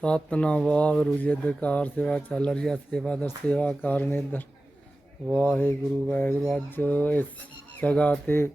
ਸਤਨਾਮ ਵਾਹਿਗੁਰੂ ਜੀ ਦਰਕਾਰ ਸੇਵਾ ਚੱਲ ਰਹੀ ਹੈ, ਸੇਵਾ ਦਰ, ਸੇਵਾ ਕਾਰਨ ਇੱਧਰ। ਵਾਹਿਗੁਰੂ ਵਾਹਿਗੁਰੂ, ਅੱਜ ਇਸ ਜਗ੍ਹਾ ਤੇ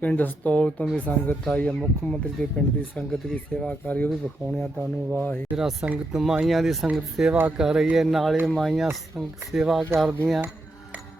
ਪਿੰਡ ਸਤੋਲ ਤੋਂ ਵੀ ਸੰਗਤ ਆਈ ਹੈ, ਮੁੱਖ ਮੰਤਰੀ ਦੇ ਪਿੰਡ ਦੀ ਸੰਗਤ ਵੀ ਸੇਵਾ ਕਰ ਰਹੀ ਉਹ ਵੀ ਵਿਖਾਉਣਿਆ ਤੁਹਾਨੂੰ। ਵਾਹਿਗੁਰੂ, ਜਿਹੜਾ ਸੰਗਤ, ਮਾਈਆਂ ਦੀ ਸੰਗਤ ਸੇਵਾ ਕਰ ਰਹੀ ਹੈ, ਨਾਲੇ ਮਾਈਆਂ ਸੰਗ- ਸੇਵਾ ਕਰਦੀਆਂ,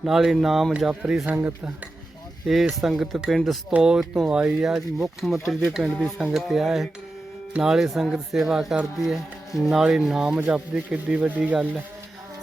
ਨਾਲੇ ਨਾਮ ਜਪ ਰਹੀ ਸੰਗਤ। ਇਹ ਸੰਗਤ ਪਿੰਡ ਸਤੌਲ ਤੋਂ ਆਈ ਆ ਮੁੱਖ ਮੰਤਰੀ ਦੇ ਪਿੰਡ ਦੀ ਸੰਗਤ ਆ ਹੈ। ਨਾਲੇ ਸੰਗਤ ਸੇਵਾ ਕਰਦੀ ਹੈ ਨਾਲੇ ਨਾਮ ਜਪਦੀ ਕਿੱਡੀ ਵੱਡੀ ਗੱਲ ਹੈ।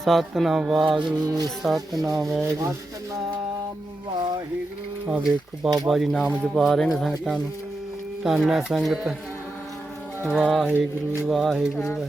ਸਤਨਾਮ ਵਾਹਿਗੁਰੂ ਸਤਨਾਮ ਵਾਹਿਗੁਰੂ। ਸਤਨਾਮ ਵਾਹਿਗੁਰੂ। ਆ ਵੇਖੋ ਬਾਬਾ ਜੀ ਨਾਮ ਜਪਾ ਰਹੇ ਨੇ ਸੰਗਤਾਂ ਨੂੰ। ਧੰਨ ਹੈ ਸੰਗਤ। ਵਾਹਿਗੁਰੂ ਵਾਹਿਗੁਰੂ।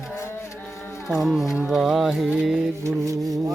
ਹਮ ਵਾਹਿਗੁਰੂ।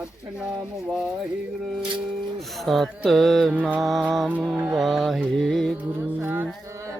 ਸਤਨਾਮ ਵਾਹਿਗੁਰੂ। ਸਤਨਾਮ ਵਾਹਿਗੁਰੂ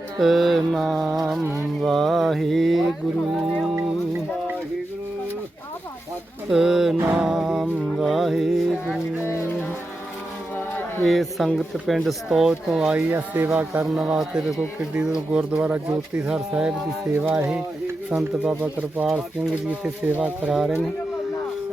ਸਤਨਾਮ ਵਾਹਿਗੁਰੂ। ਵਾਹਿਗੁਰੂ ਸਤਨਾਮ ਵਾਹਿਗੁਰੂ। ਇਹ ਸੰਗਤ ਪਿੰਡ ਸਤੌਜ ਤੋਂ ਆਈ ਆ ਸੇਵਾ ਕਰਨ ਵਾਸਤੇ। ਦੇਖੋ ਕਿੱਡੀ ਦੂਰ ਗੁਰਦੁਆਰਾ ਜੋਤੀਸਰ ਸਾਹਿਬ ਦੀ ਸੇਵਾ ਇਹ। ਸੰਤ ਬਾਬਾ ਕਿਰਪਾਲ ਸਿੰਘ ਜੀ ਇੱਥੇ ਸੇਵਾ ਕਰਾ ਰਹੇ ਨੇ।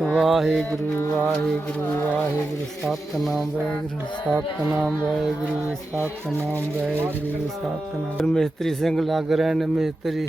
ਵਾਹਿਗੁਰੂ ਵਾਹਿਗੁਰੂ ਵਾਹਿਗੁਰੂ, ਸਤਨਾਮ ਵਾਹਿਗੁਰੂ ਸਤਨਾਮ ਵਾਹਿਗੁਰੂ ਸਤਨਾਮ ਵਾਹਿਗੁਰੂ, ਸਤਨਾਮ। ਮਿਸਤਰੀ ਸਿੰਘ ਲੱਗ ਰਹੇ ਨੇ ਮਿਸਤਰੀ,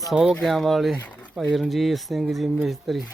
ਸੌ ਕਿਆਂ ਵਾਲੇ। ਭਾਈ ਰਣਜੀਤ ਸਿੰਘ ਜੀ ਮਿਸਤਰੀ,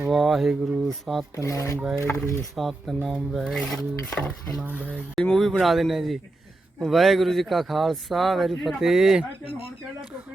ਵਾਹਿਗੁਰੂ, ਸਤਨਾਮ ਵਾਹਿਗੁਰੂ ਸਤਨਾਮ ਵਾਹਿਗੁਰੂ ਸਤਨਾਮ ਵਾਹਿਗੁਰੂ। ਮੂਵੀ ਬਣਾ ਦਿੰਨੇ ਜੀ। ਵਾਹਿਗੁਰੂ ਜੀ ਕਾ ਖਾਲਸਾ, ਵਾਹਿਗੁਰੂ ਫਤਿਹ।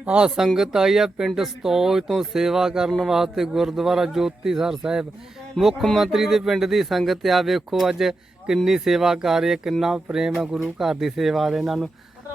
ਆ ਸੰਗਤ ਆਈ ਆ ਪਿੰਡ ਸਤੌਜ ਤੋਂ ਸੇਵਾ ਕਰਨ ਵਾਸਤੇ ਗੁਰਦੁਆਰਾ ਜੋਤੀ ਸਰ ਸਾਹਿਬ। ਮੁੱਖ ਮੰਤਰੀ ਦੇ ਪਿੰਡ ਦੀ ਸੰਗਤ ਆ, ਵੇਖੋ ਅੱਜ ਕਿੰਨੀ ਸੇਵਾ ਕਰ ਰਹੀ ਹੈ, ਕਿੰਨਾ ਪ੍ਰੇਮ ਹੈ ਗੁਰੂ ਘਰ ਦੀ ਸੇਵਾ ਦੇ ਇਹਨਾਂ ਨੂੰ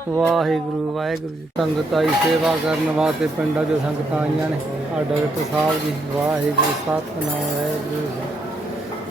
ਵਾਹਿਗੁਰੂ ਵਾਹਿਗੁਰੂ ਜੀ। ਸੰਗਤ ਆਈ ਸੇਵਾ ਕਰਨ ਵਾਸਤੇ, ਪਿੰਡਾਂ 'ਚੋਂ ਸੰਗਤਾਂ ਆਈਆਂ ਨੇ। ਆ ਡਾਕਟਰ ਸਾਹਿਬ ਜੀ ਵਾਹਿਗੁਰੂ, ਸਤਨਾਮ, ਵਾਹਿਗੁਰੂ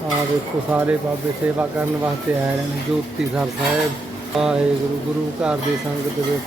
ਆ ਵੇਖੋ, ਸਾਰੇ ਬਾਬੇ ਸੇਵਾ ਕਰਨ ਵਾਸਤੇ ਆਏ ਨੇ ਜੋਤੀ ਸਰ ਸਾਹਿਬ। ਵਾਹਿਗੁਰੂ ਗੁਰੂ ਘਰ ਦੀ ਸੰਗਤ ਵਿੱਚ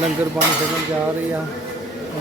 ਲੰਗਰ ਪਾਣੀ ਛਕਣ ਜਾ ਰਹੀ ਆ।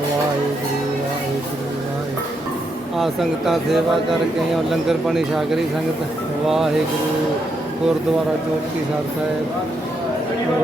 ਵਾਹਿਗੁਰੂ ਵਾਹਿਗੁਰੂ ਵਾਹਿਗੁਰੂ। ਆ ਸੰਗਤਾਂ ਸੇਵਾ ਕਰਕੇ ਆਈਆਂ, ਲੰਗਰ ਪਾਣੀ ਛਕ ਰਹੀ ਸੰਗਤ। ਵਾਹਿਗੁਰੂ, ਗੁਰਦੁਆਰਾ ਚੋਟੀ ਸਰ ਸਾਹਿਬ।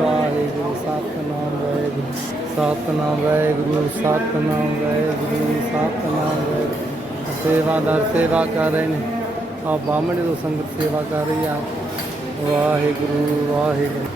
ਵਾਹਿਗੁਰੂ, ਸਤਨਾਮ ਵਾਹਿਗੁਰੂ। ਸਤਨਾਮ ਵਾਹਿਗੁਰੂ ਸਤਨਾਮ ਵਾਹਿਗੁਰੂ ਸਤਨਾਮ, ਵਾਹਿਗੁਰੂ। ਸੇਵਾਦਾਰ ਸੇਵਾ ਕਰ ਰਹੇ ਨੇ। ਆ ਬਾਹਮਣੇ ਤੋਂ ਸੰਗਤ ਸੇਵਾ ਕਰ ਰਹੀ ਆ। ਵਾਹਿਗੁਰੂ ਵਾਹਿਗੁਰੂ।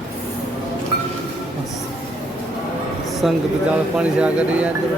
ਸੰਗਤ ਜਲ ਪਾਣੀ ਛਕ ਰਹੀ ਹੈ ਇੱਧਰ।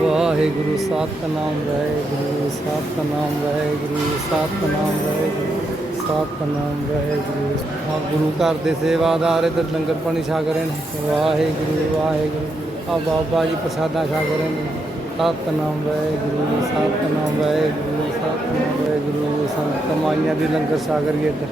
ਵਾਹਿਗੁਰੂ, ਸਤਨਾਮ ਵਾਹਿਗੁਰੂ ਸਤਨਾਮ ਵਾਹਿਗੁਰੂ ਸਤਨਾਮ ਵਾਹਿਗੁਰੂ ਸਤਨਾਮ ਵਾਹਿਗੁਰੂ। ਆ ਗੁਰੂ ਘਰ ਦੇ ਸੇਵਾਦਾਰ ਇੱਧਰ ਲੰਗਰ ਪਾਣੀ ਛਕ ਰਹੇ ਨੇ। ਵਾਹਿਗੁਰੂ ਵਾਹਿਗੁਰੂ। ਆ ਬਾਬਾ ਜੀ ਪ੍ਰਸਾਦਾ ਛਕ ਰਹੇ ਨੇ। ਸਤਨਾਮ ਵਾਹਿਗੁਰੂ ਸਤਨਾਮ ਵਾਹਿਗੁਰੂ ਸਤਨਾਮ ਵਾਹਿਗੁਰੂ। ਸੰਤ ਕਮਾਈਆਂ ਦੀ ਲੰਗਰ ਛਕ ਰਹੀ ਇੱਧਰ।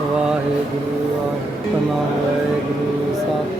ਵਾਹਿਗੁਰੂ ਸਤਨਾਮ ਵਾਹਿਗੁਰੂ ਸਤਨਾਮ